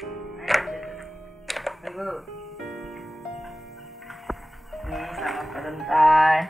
Ini Valentine.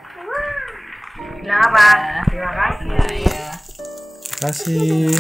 Bilang apa? Terima kasih. Iya, iya. kasih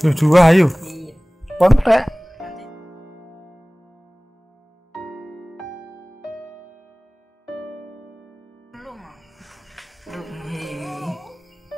lu dua ayo Iya.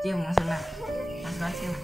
Cium masuklah. Masuklah cium.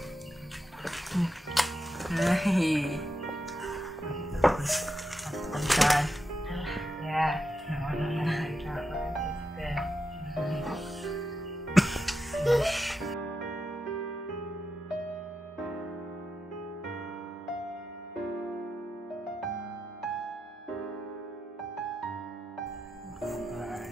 Hmm. Hei. Valentine. Ya.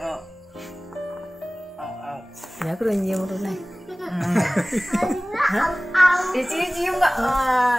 Oh. Oh, oh. Ya aku udah nyium Runa. Di sini cium nggak? Ah.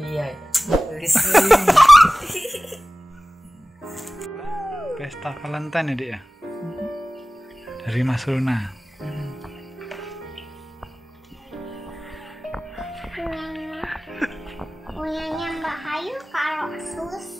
Iya. Sini. pesta Valentine ya dik ya dari Mas Runa punyanya Mbak Hayu kalau susu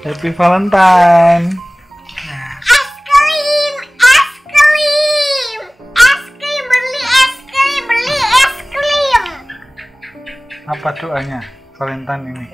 Happy Valentine. Es krim es krim es krim beli es krim beli es krim apa doanya Valentine ini?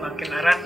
Makin erat.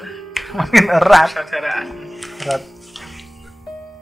Makin erat. Erat.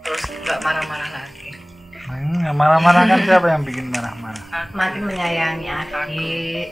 Terus nggak marah-marah lagi. Hmm, yang marah-marah kan siapa yang bikin marah-marah? Makin menyayangi adik.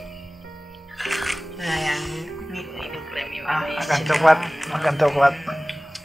Ini ini kremi Ah, makan coklat makan coklat.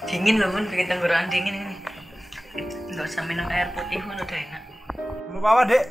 Dingin loh bun, bikin tenggorokan dingin ini. Nggak usah minum air putih pun udah enak. lupa apa dek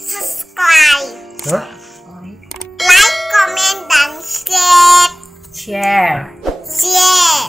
subscribe. Tuh. like comment dan share. Share. share.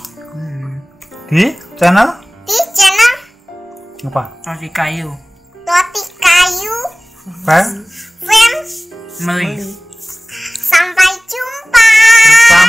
Di channel? Di channel? Apa? Roti kayu. roti kayu. Fans friends Meli.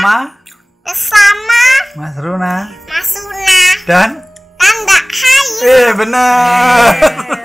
Sampai jumpa sama. Bersama Mas Runa? Mas Una dan? Dan Mbak Hayu eh bener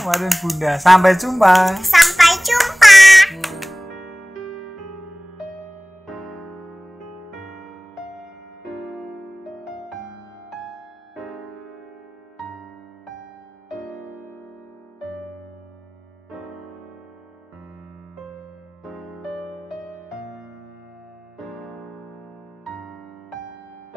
kemarin bunda. Sampai jumpa. Sampai